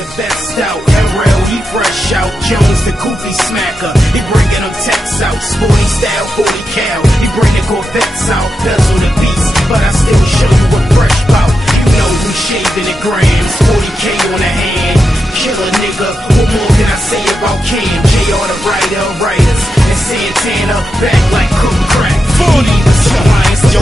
the best out. LRL, he fresh out. Jones, the goofy smacker. He bringing them texts out. Sporty style, 40 cal. He bringing Corvettes out. Bezel the beast, but I still show you a fresh bout. You know we shaving the grams. 40k on the hand. Killer nigga. What more can I say about Cam? JR the writer, of writers. And Santana back like cook crack. 40 supplying Yo,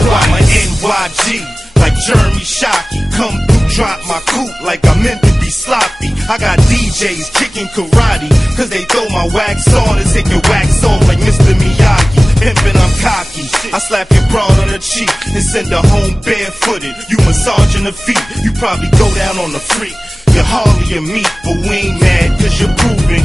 I'm a supplies. NYG. Like Jeremy Shockey, come drop my coupe like I'm meant to be sloppy. I got DJs kicking karate, cause they throw my wax on and take your wax off like Mr. Miyagi. Pimpin', I'm cocky. I slap your broad on the cheek and send her home barefooted. You massaging the feet, you probably go down on the freak. You're hardly a meat, but we ain't mad cause you're proving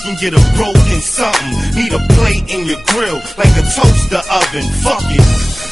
Speaking, get a broken something. Need a plate in your grill, like a toaster oven. Fuck it.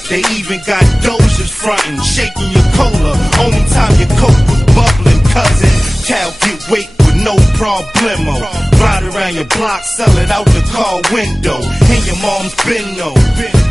They even got dozers frontin', shaking your cola. Only time your coke was bubbling, cousin. Cal get weight with no problemo. Ride around your block, sell it out the car window. In your mom's bino.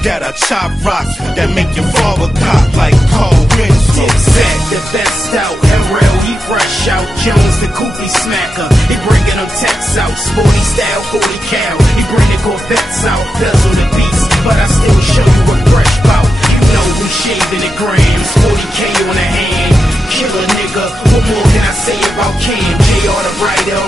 That I chop rocks that make your father cop like Carl Winslow. Zach, the best out. MRL, he fresh out. Jones, the goofy smacker. He bringing them texts out. Sporty style, 40 cal. He bringing Corvettes out. Bezel the beast, but I still show you a fresh bout. You know we shaving the grams. 40k on the hand. Killer nigga. What more can I say about Cam? JR the writer,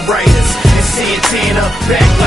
writers. And Santana back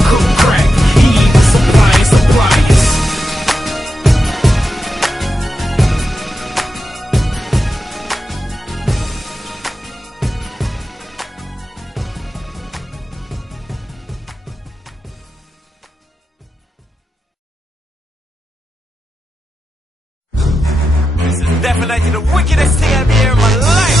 This is definitely the wickedest thing I've ever in my life.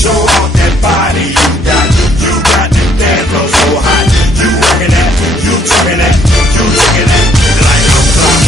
Show off that body you got. You got the dance floor so hot. You working that, you talking that, you taking that. Like a.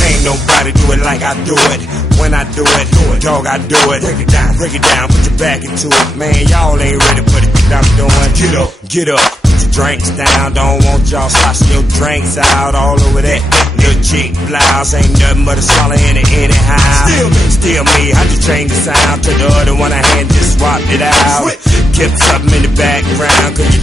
Ain't nobody do it like I do it. When I do it, do it, dog, I do it. Break it down, break it down, put your back into it. Man, y'all ain't ready for the shit I'm doing. Get up, get up, your drinks down. Don't want y'all sloshing your drinks out all over that little chick blouse. Ain't nothing but a swallow in it anyhow. Still me, still me. I just changed the sound to the other one I had just swapped it out. Kept something in the background, cause you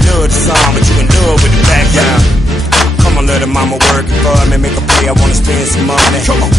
love the song, but you in love with the background. Come on, little mama working for me, make a play. I wanna spend some money. Come on,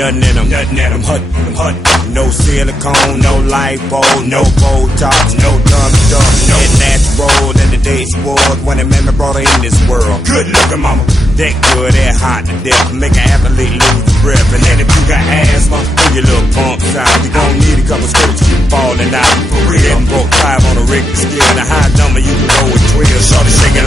and nothing in them, nothing in them. Hut, hut. No silicone, no lipo, no Botox, no dumb stuff, no natural than the day she was when the man brought her in this world. Good looking mama, that good, that hot to death, make an athlete lose breath. And then if you got asthma, pull your little pumps out. You gon' need a couple skirts, you falling out. For real, Getting broke five on a Richter scale, the high number you can go with twelve. Shorty shaking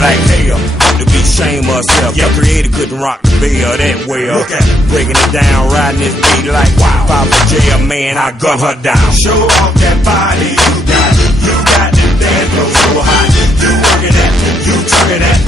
like hell, to be shame herself. Your creator couldn't rock the bell that well. Look at it. Breaking it down, riding this beat like wow. If I was jail, man, I gun her down. Show off that body you got. You got the dance so hot. You working that, you talking that,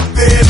up,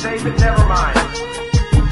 today, but never mind.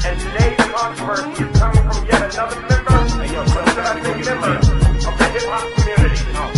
And today's controversy is coming from yet another member, hey, yo, another member of the hip hop community. Oh,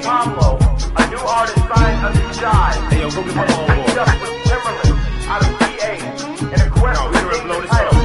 Pablo, a new artist signed under Jive. Hey, yo, go get my homeboy. up with Timbaland out of PA in a quest no, for the title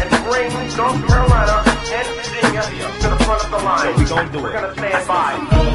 and bring North Carolina and Virginia to the front of the line. Yo, we're gonna stand by.